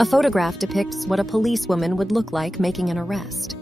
A photograph depicts what a policewoman would look like making an arrest.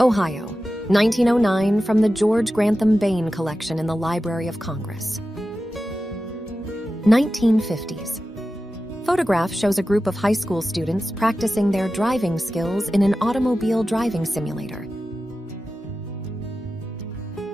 Ohio, 1909 from the George Grantham Bain collection in the Library of Congress. 1950s. Photograph shows a group of high school students practicing their driving skills in an automobile driving simulator.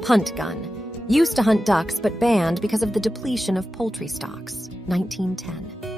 Punt gun. Used to hunt ducks but banned because of the depletion of poultry stocks. 1910.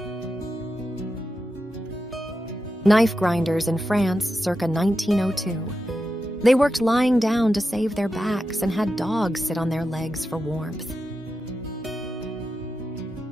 Knife grinders in France circa 1902. They worked lying down to save their backs and had dogs sit on their legs for warmth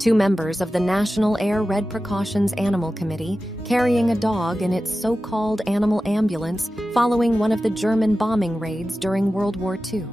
two members of the National Air Raid Precautions Animal Committee carrying a dog in its so called animal ambulance following one of the German bombing raids during World War II.